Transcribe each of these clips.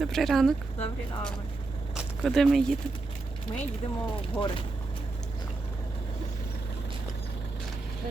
Добрий ранок. Добрий ранок. Куди ми їдемо? Ми їдемо в гори.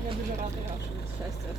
Я дуже рада вашому щастя.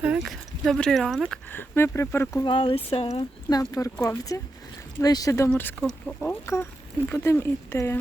Так, добрий ранок. Ми припаркувалися на парковці ближче до морського ока і будемо йти.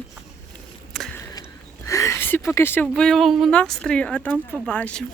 Всі поки що в бойовому настрої, а там побачимо.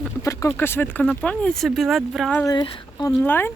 Парковка швидко наповнюється, білет брали онлайн,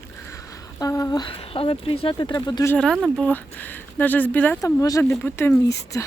але приїжджати треба дуже рано, бо навіть з білетом може не бути місця.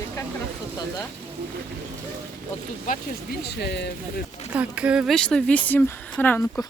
Яка красота, да? От тут бачиш більше риб. Так, е, вийшли в 8 ранку.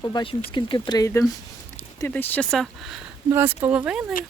Побачимо, скільки прийдемо. Ти десь часа два з половиною.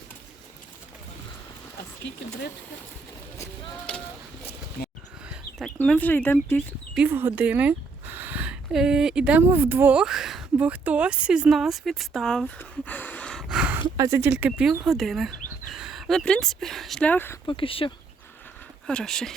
А скільки бричка? Так, ми вже йдемо пів, півгодини. Е, йдемо вдвох, бо хтось із нас відстав. А це тільки півгодини. Але, в принципі, шлях поки що хороший.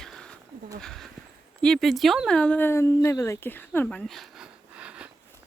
Є підйоми, але невеликі, нормальні.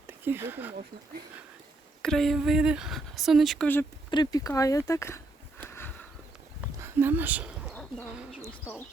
Такі краєвиди. Сонечко вже припікає так. Нема ж. Да, вже устав.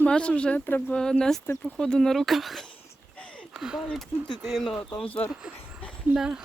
Машу вже треба нести походу на руках. Да, як тут дитина там зверху. Да.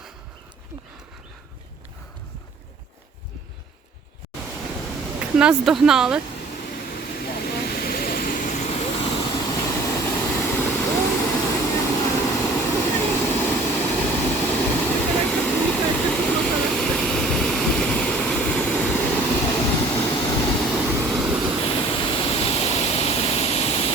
Нас догнали.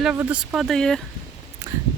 Біля водоспаду є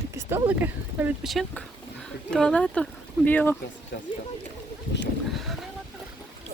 такі столики для відпочинку, туалету, біо.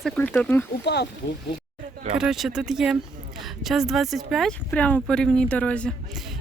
Це культурно. Упав. Коротше, тут є час 25 прямо по рівній дорозі.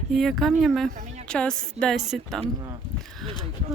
І є камнями час 10 там.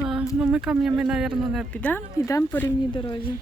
А, ну ми камнями, мабуть, не підемо, йдемо по рівній дорозі.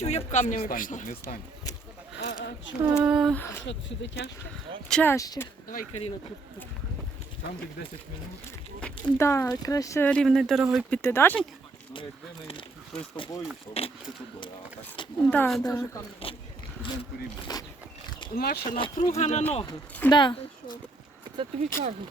Чу, я б камнями пішла. Не стань. А, а чого? А, А що сюди тяжче? чаще. Давай, Каріна, тут. Там десь 10 минут. Да, краще рівною дорогою піти. Даже? Ну, якби не йшли з тобою, то ми пішли туди, а так Да, да. йдемо по рівні. Маша, напруга на ноги. Да. Це тобі кажуть.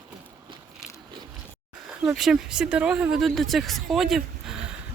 В общем, всі дороги ведуть до цих сходів.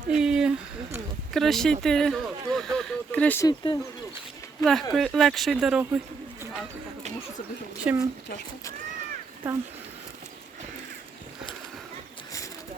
І краще йти, краще йти легкою, легшою дорогою, чим там.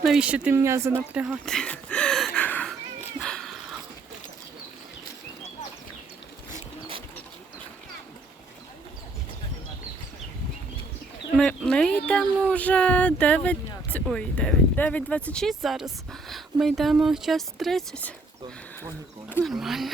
Навіщо ти м'язи напрягати? Ми, ми йдемо вже 9, ой, 9, 9.26 зараз. Ми йдемо час 30. Нормально.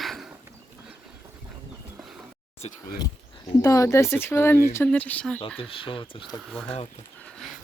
10 хвилин. Да, 10 хвилин нічого не рішає. Та ти що, це ж так багато.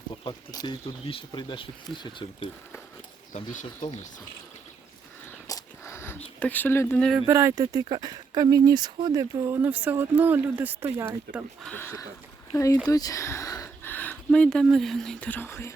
По факту ти тут більше пройдеш швидкіше, ніж ти. Там більше втомишся. Так що люди, не вибирайте ті ка- кам'яні сходи, бо воно все одно люди стоять там. А йдуть. Ми йдемо рівною дорогою.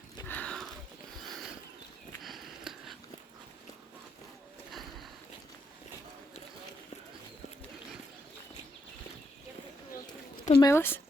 Втомилась?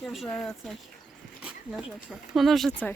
Я вже цей. Я вже. Воно вже цей.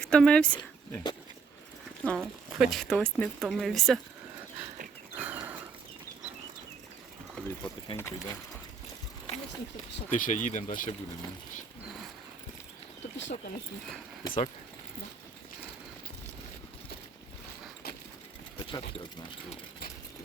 Втомився? Ні. О, хоч хтось не втомився. Тобі потихеньку йде. Ти ще їдемо, далі будемо. То пісок, а не сніг. Пісок? Печатки, як знаєш, тут.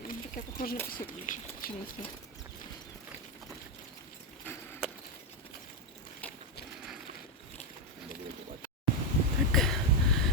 Ну, Таке похоже на пісок більше, чи на сніг. Так.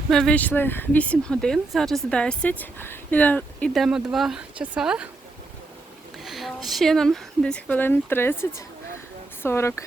Ми вийшли 8 годин, зараз 10. Іде- Йдемо 2 часа. Ще нам десь хвилин 30 40.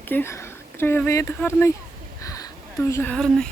Такий краєвид гарний. Дуже гарний.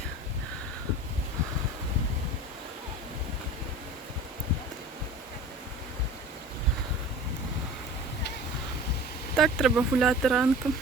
Так треба гуляти ранком.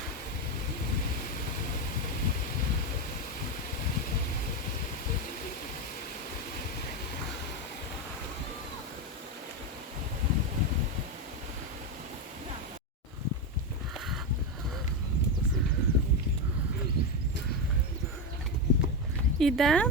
Іде?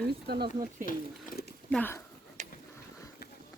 Місце назначення. Да.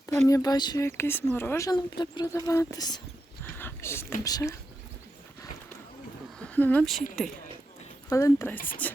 Там я бачу якесь мороженое буде продаватися. Щось там ще. Ну, нам ще йти. Хвилин 30.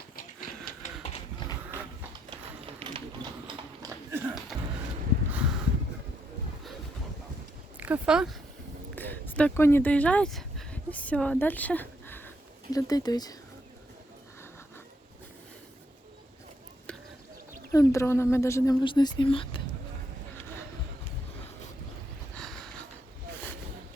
Кафе. Сюди коні доїжджають і все, а далі люди йдуть. Дронами навіть не можна знімати.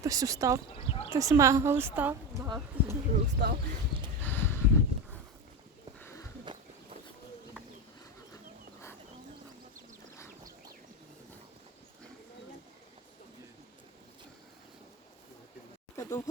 Хтось устав. Хтось мега устав. Да, устав.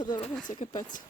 Дорога, це капець.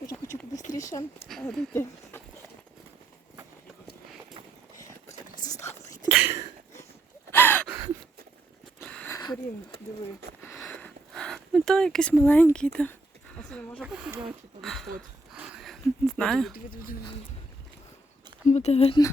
Дуже хочу побистріше, але дійти. Буде мене заставили йти. Корін, диви. Ну то якийсь маленький, то А це не може бути ночі там не знаю, Диви, диви, диви, диви. буде видно.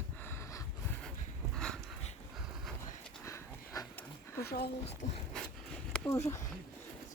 Пожалуйста. Боже.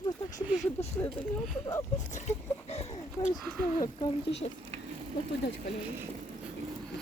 Ми так, щоб вже дошли до нього. Мене щось веб кажуть, щас. Ну, пой дядька лежиш.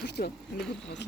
Ти що, не буду вас.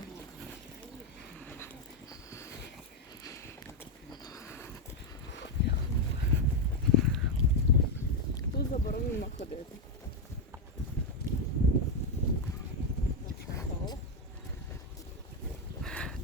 Тут заборонено ходити.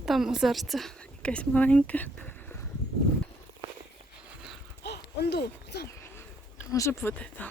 Там озерце якесь маленьке. Може бути там.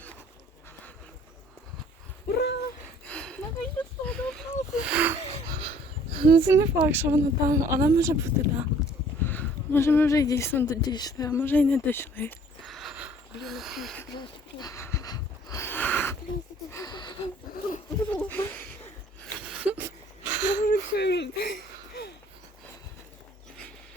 Ура! Наконец-то добрався. Ну це не факт, що воно там, але може бути там. Може ми вже й дійсно дійшли, а може й не дійшли. Блин, пожалуйста, пожалуйста, пожалуйста. Пожалуйста. Я уже чую.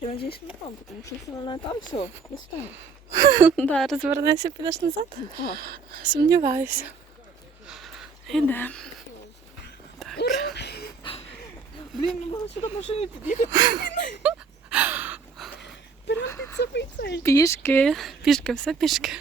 Я надеюсь, мы там, потому что если она там, все, до свидания. Да, розвернешся, підеш назад. А, Сумніваюся. Йдемо. блин, не могу сюда машине подъехать. Прям під самий цей. Пішки, пішки, все пішки.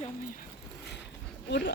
Ё-моё. Ура!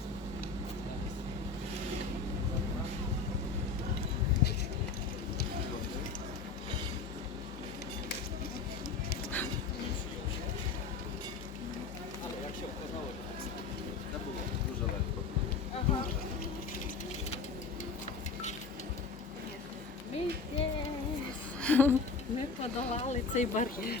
Ми подолали цей бар'єр.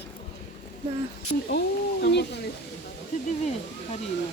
Да. О, ні. Ти диви, Каріна.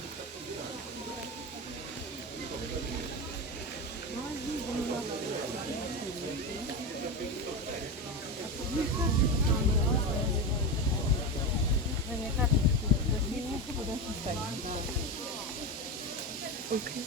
Окей.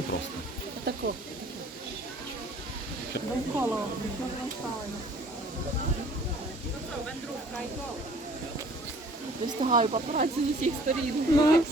І просто. Отако. Вистигаю папараці з усіх сторін. Ну,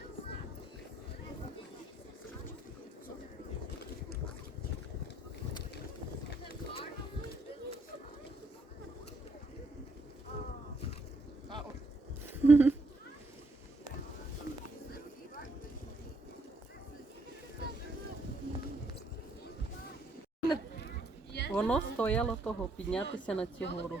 Воно стояло того піднятися на цю гору.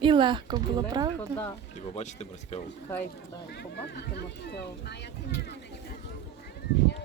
і легко було, Легко, правда? Да. І ви бачите морське око. Кайф, да. Побачите Москву.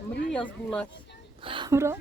Мрія збулась. Ура!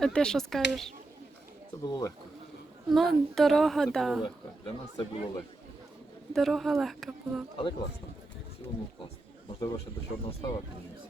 А ти що скажеш? Це було легко. Ну, дорога, Це було да. легко. Для нас це було легко. Дорога легка була. Але класно. В цілому класно. Можливо, ще до чорного става піднімемося.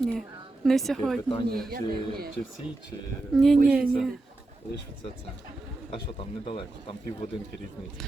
Ні, не сьогодні. питання, чи, не- чи всі, чи Ні, ні, ні. лишиться це. А що там недалеко, там півгодинки різниці.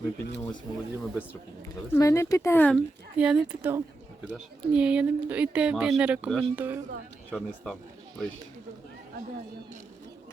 Ми піднімемося молоді, ми швидко піднімемося. Ми не підемо. Я не піду. Не підеш? Ні, я не піду. І тобі не підеш? рекомендую. Чорний став. Вище.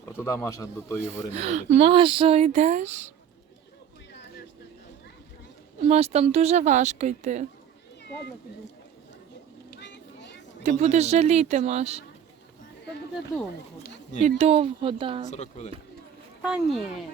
Отуда Маша до тої гори не може. Маша, йдеш? Маш, там дуже важко йти. Ти будеш жаліти, Маш. Це буде довго. І Ні, довго, да. 40 хвилин. Та ні.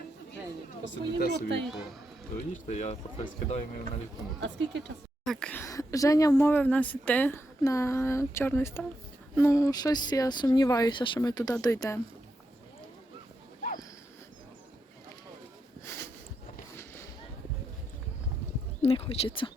Посидите поїмо собі, й- по- доїжте, я портфель скидаю ми на ліфтому. А скільки часу? Так, Женя вмовив нас іти на чорний став. Ну, щось я сумніваюся, що ми туди дійдемо. Не хочеться.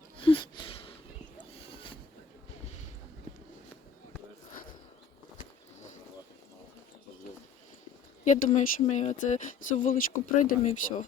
Я думаю, що ми оце, цю вуличку пройдемо і все.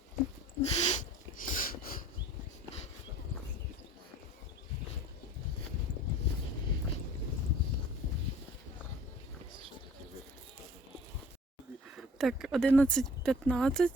Так, 11.15.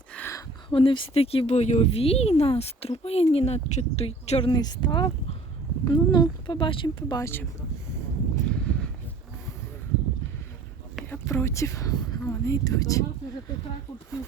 Вони всі такі бойові, настроєні на чорний став. Ну ну, побачимо, побачимо. Проти. Вони йдуть. Ракурсів.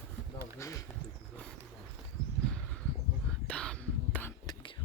Там таке.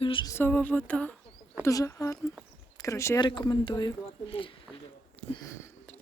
Біржусова вода. Дуже гарно. Коротше, я рекомендую.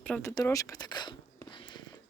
Правда, дорожка така.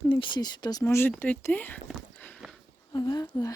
Не всі сюди зможуть дойти. Але, але.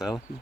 Селфі.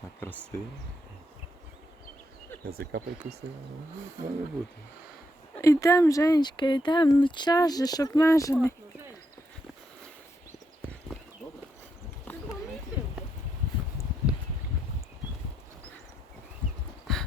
Так красиво. Язика прикусила. Ну, Має бути. Йдемо, Женечка, йдемо. Ну час же ж обмежений.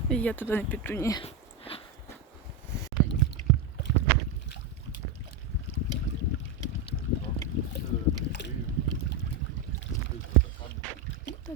Я туди не піду, ні.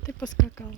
Та ти поскакала.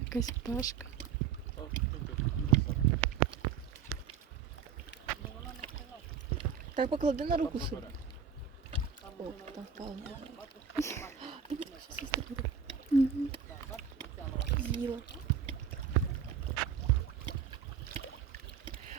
якась пташка. Так поклади на руку собі. О, там. Мгм. З'їла.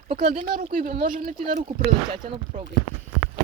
Поклади на руку і може вони тобі на руку прилетять, а ну попробуй.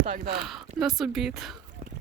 Так, давай. На обід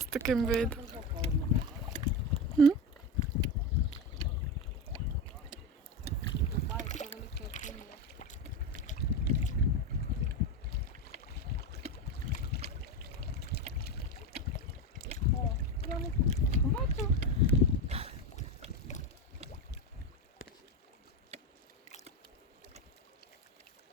з таким видом.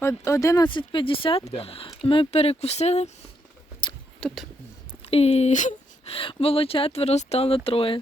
Од- 11.50 Йдемо. ми перекусили тут. І було четверо, стало троє.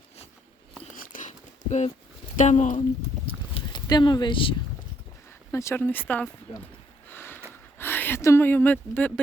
Е, Йдемо, йдемо вище на чорний став. Думаю, ми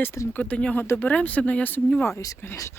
швидко до нього доберемося, але я сумніваюсь, звісно.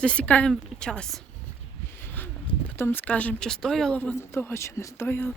Засікаємо час. Потім скажемо, чи стояло воно того, чи не стояло.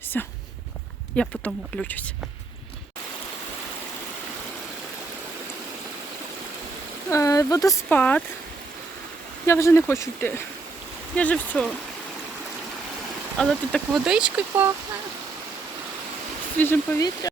Все. Я потім включусь. Е, водоспад. Я вже не хочу йти. Я вже все. Але тут так водичкою пахне. Свіжим повітрям.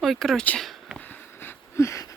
Ой, коротше.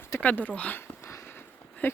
Така дорога. Як...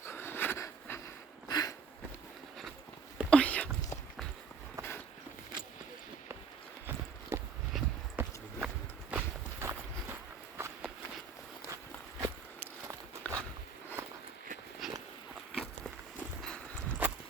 Ой.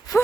Фу.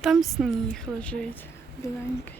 Там сніг лежить біленький.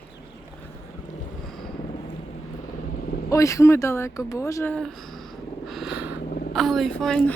Ой, ми далеко, Боже. Але й файно.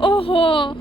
Ого!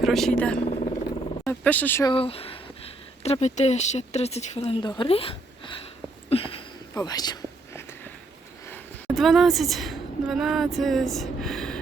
Коротше, йде. Пише, що треба йти ще 30 хвилин до гори. Побачимо. 12, 12,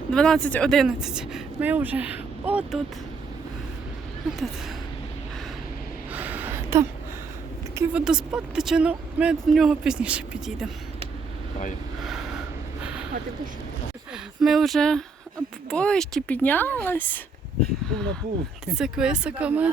12, 11. Ми вже отут. Отут. Там такий водоспад тече, ну ми до нього пізніше підійдемо. А? Ми вже по на пув. Це високо ми.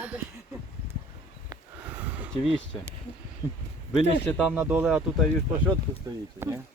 Ще там на доле, а тут już po środku stoicie, nie?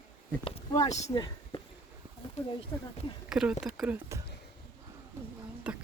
Właśnie. Круто, круто. Так.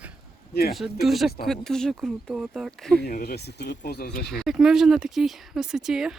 Nie, Дуже, дуже, дуже круто, отак. Nie, teraz jest poza zasięgiem. Так ми вже на такій висоті.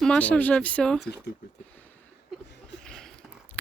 Маша вже все.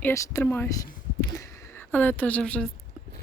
Я ще тримаюсь. Але теж вже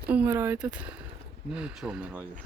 умираю тут. Ну і чого вмираєш?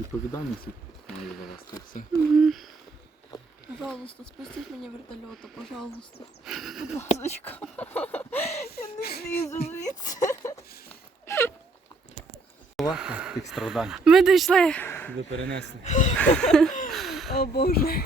Відповідальність маю це все. Пожалуйста, спустіть мені вертольота, пожалуйста. Будь ласочка. Я не злізу звідси. Тих страдань. Ми дійшли. Ви перенесли. О боже.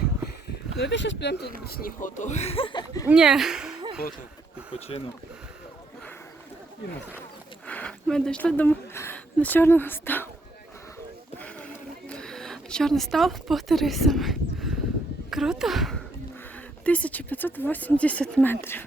Давайте щось прямо тут до сніг готово. Ні. Фото, відпочинок. Ми дійшли до, до чорного ставу. Чорний став по терисами. Круто. 1580 метрів.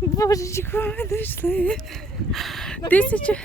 Божечко, ми дійшли. Тисяча...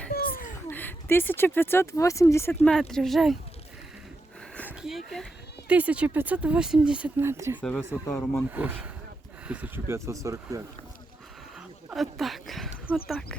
1580 метрів, Жень. Скільки? 1580 метрів. Це висота Роман Кош 1545. Отак, отак.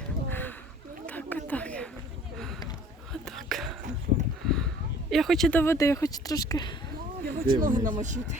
Отак, отак. Отак. Я хочу до води, я хочу трошки. Я хочу ноги намочити.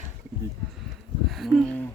Ну,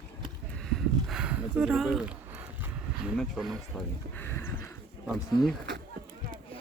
ми це Ура. зробили. Ми на чорному стані. Там сніг,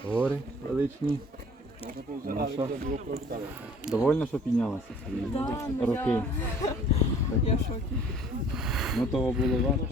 гори величні. Ну що? Довольно, що піднялася свої роки. Я в шокі. Ну того було варто.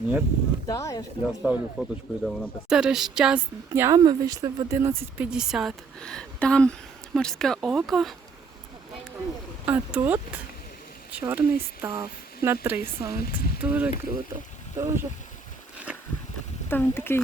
Ні? Да, я ж Я вставлю фоточку, де вона писала. Зараз час дня ми вийшли в 11.50. Там морське око, а тут чорний став на трисом. Це дуже круто. Дуже. Там такий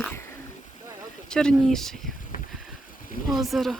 чорніший. Озеро.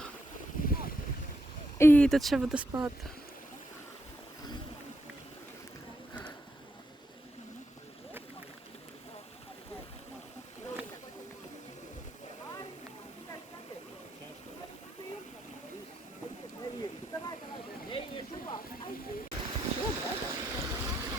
І тут ще водоспад.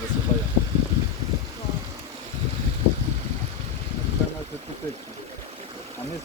Висота я.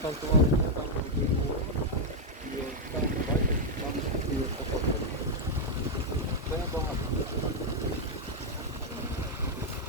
А ми стартували не там, де. І от там, бачиш, там і посадки. Це небагато.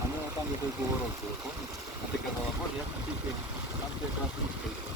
А ми там де той поворот були. А ти казала, боже, як там тільки, там якраз річка. йшла».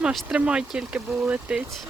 Маш, тримай тільки, бо летить.